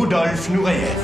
Rudolf Nureyev.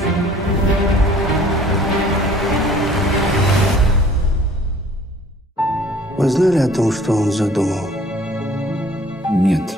Вы знали о том, что он задумал? Нет,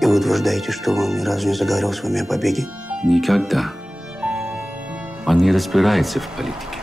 И вы утверждаете, что он ни разу не заговорил с вами о побеге? никогда. Он не разбирается в политике.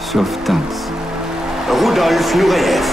Все в танце. Rudolf Nureyev.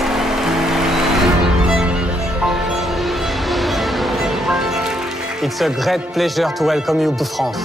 It's a great pleasure to welcome you to France.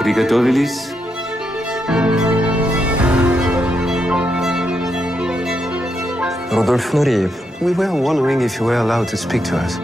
Приготовились? Rudolf Nureyev. We were wondering if you were allowed to speak to us.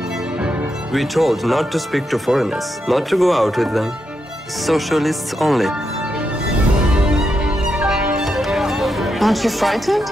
We told not to speak to foreigners, not to go out with them. Socialists only. Aren't you frightened?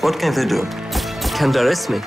What can they do? Can't arrest me.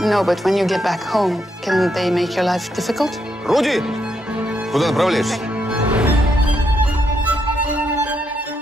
No, but when you get back home, can they make your life difficult? Руди! Куда направляешься?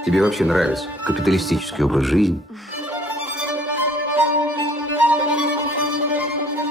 Тебе вообще нравится капиталистический образ жизни?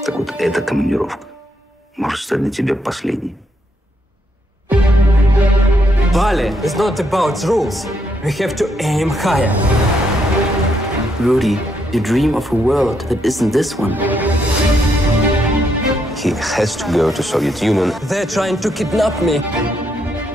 Так вот, эта командировка может стать для тебя последней. Bali is not about rules. We have to aim higher. Rudy, you dream of a world that isn't this one. He has to go to Soviet Union. They're trying to kidnap me.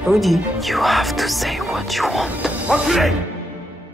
Rudy, you have to say what you want.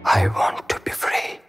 I want to be free.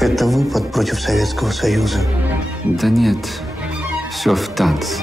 Это выпад против Советского Союза. Да нет, все в танце.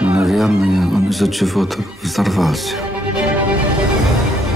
Наверное, он из-за чего-то взорвался.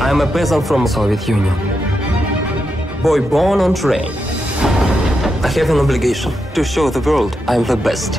I'm a peasant from Soviet Union. Boy born on train. I have an obligation to show the world I'm the best.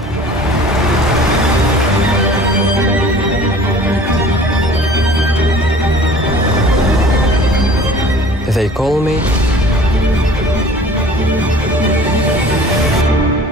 They call me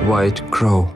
White Crow.